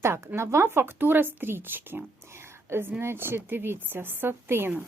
Так, нова фактура стрічки. Значить, дивіться, сатин.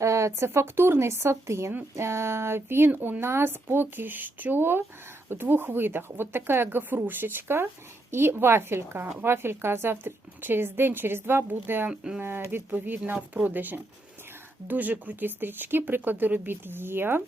Е, Це фактурний сатин. Е, Він у нас поки що в двох видах. От така гафрушечка і вафелька. Вафелька завтра через день, через два буде м, відповідно в продажі. Дуже круті стрічки, приклади робіт є.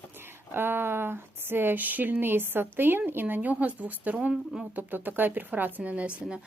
Це щільний сатин, і на нього з двох сторон, ну, тобто така перфорація нанесена.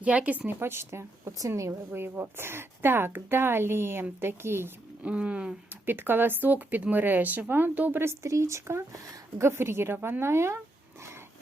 Якісний, бачите, оцінили ви його. Так, далі такий під колосок, під мережева, добра стрічка, гофрірована.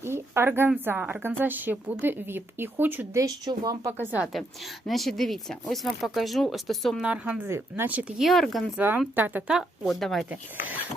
І органза. Органза ще буде віп. І хочу дещо вам показати. Значить, дивіться, ось вам покажу стосовно органзи. Значить, є органза, та-та-та, от, давайте.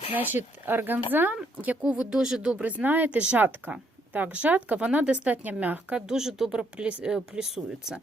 Значить, органза, яку ви дуже добре знаєте, жатка. Так, жатка, вона достатньо м'яка, дуже добре е, плісується.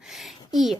І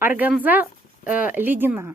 органза е, лідяна.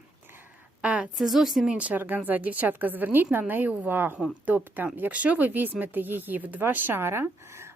Це зовсім інша органза. Дівчатка, зверніть на неї увагу. Тобто, якщо ви візьмете її в два шара,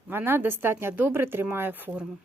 вона достатньо добре тримає форму.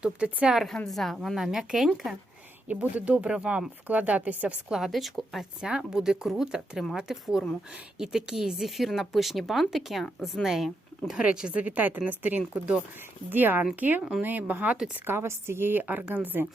Тобто ця органза, вона м'якенька і буде добре вам вкладатися в складочку, а ця буде круто тримати форму. І такі зефірно-пишні бантики з неї. До речі, завітайте на сторінку до Діанки. У неї багато цікаво з цієї органзи.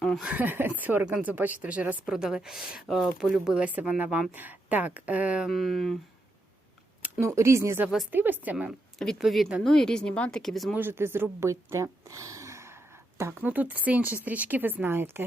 О, Цю органзу, бачите, вже розпродали, полюбилася вона вам. Так, ем, ну, різні за властивостями, відповідно, ну і різні бантики ви зможете зробити. Так, ну тут всі інші стрічки ви знаєте.